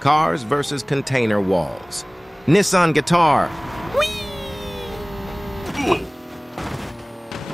Cars versus container walls. Nissan guitar.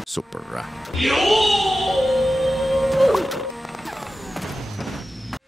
Supra.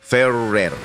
Ferrari.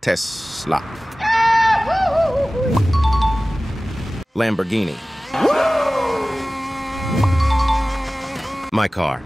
Tesla. Lamborghini. My car.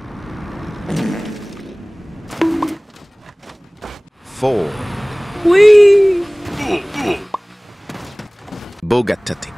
Ford. Whee! Bugatti.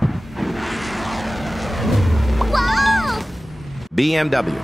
Wow! BMW.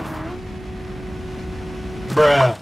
Bruh.